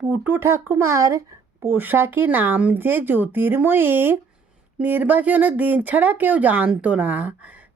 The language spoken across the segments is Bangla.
পুটু ঠাকুমার পোশাকি নাম যে জ্যোতির্ময়ী, নির্বাচনের দিন ছাড়া কেউ জানতো না।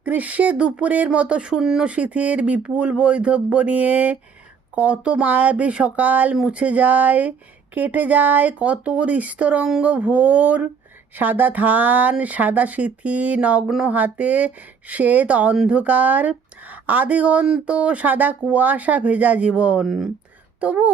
গ্রীষ্মে দুপুরের মতো শূন্য শীতের বিপুল বৈধব্য নিয়ে কত মায়াবী সকাল মুছে যায়, কেটে যায়, কত রিস্তরঙ্গ ভোর। সাদা থান, সাদা সিথি, নগ্ন হাতে শ্বেত অন্ধকার, আদিগন্ত সাদা কুয়াশা ভেজা জীবন। তবু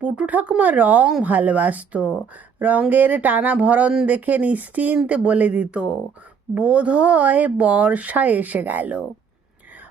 পুটু ঠাকুমা রং ভালোবাসত। রঙের টানা ভরণ দেখে নিশ্চিন্তে বলে দিত, বোধ হয় বর্ষা এসে গেল।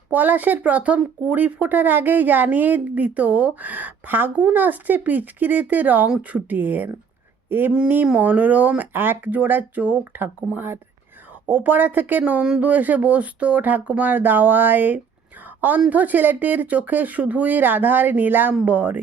পলাশের প্রথম কুড়ি ফোটার আগেই জানিয়ে দিত, ফাগুন আসছে পিচকিরিতে রং ছুটিয়ে। এমনি মনোরম এক জোড়া চোখ ঠাকুমার। ওপাড়া থেকে নন্দু এসে বসতো ঠাকুমার দাওয়ায়। অন্ধ ছেলেটির চোখে শুধুই রাধার নীলাম্বর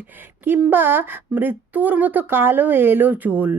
কিংবা মৃত্যুর মতো কালো এলো চুল।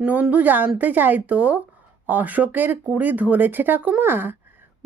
নন্দু জানতে চাইতো, অশোকের কুড়ি ধরেছে ঠাকুমা?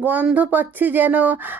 গন্ধ পাচ্ছি যেন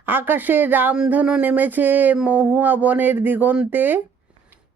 আকাশের রামধনু নেমেছে মহুয়া বনের দিগন্তে।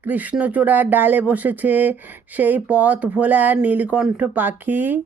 কৃষ্ণচূড়ার ডালে বসেছে সেই পথ ভোলা নীলকণ্ঠ পাখি।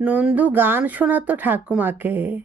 নন্দু গান শোনাতো ঠাকুমাকে।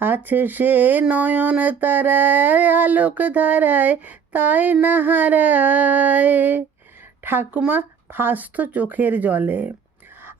আছে সে নয়ন তারায়, আলোক ধারায়, তাই না হারায়? ঠাকুমা ফাস্ত চোখের জলে।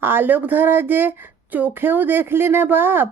আলোক ধারা যে চোখেও দেখলি না বাপ।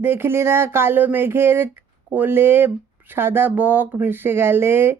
দেখলি না কালো মেঘের কোলে সাদা বক ভেসে গেলে।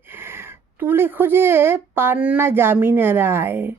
তুলে খোঁজে পান্না জামিনা রায়।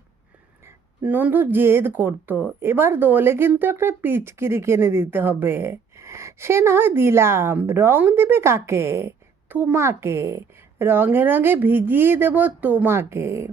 নন্দু জেদ করতো, এবার দোলে কিন্তু একটা পিচকিরি কিনে দিতে হবে। সে না হয় দিলাম। রং দেবে কাকে? তোমাকে। রঙে রঙে ভিজিয়ে দেব তোমাকে।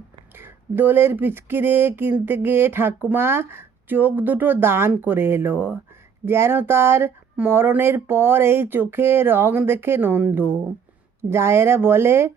দোলের পিচকিরে কিনতে গিয়ে ঠাকুমা চোখ দুটো দান করে এলো। যেন তার মরণের পর এই চোখে রং দেখে নন্দু। জায়েরা বলে,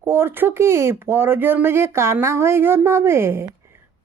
করছ কি? পরজন্মে যে কানা হয়ে জন্মাবে?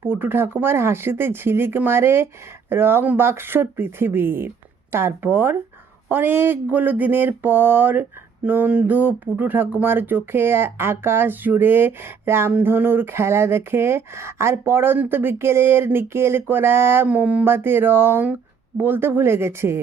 পুটু ঠাকুমার হাসিতে ঝিলিক মারে রং বাক্সর পৃথিবী। তারপর অনেকগুলো দিনের পর নন্দু, পুটু ঠাকুমার চোখে আকাশ জুড়ে রামধনুর খেলা দেখে আর পড়ন্ত বিকেলের নিকেল করা মোমবাতি রং বলতে ভুলে গেছে।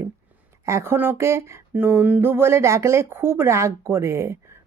এখন ওকে নন্দু বলে ডাকলে খুব রাগ করে।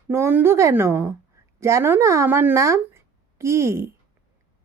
নন্দু কেন? জানো না আমার নাম কি?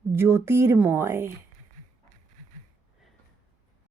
জ্যোতির্ময়।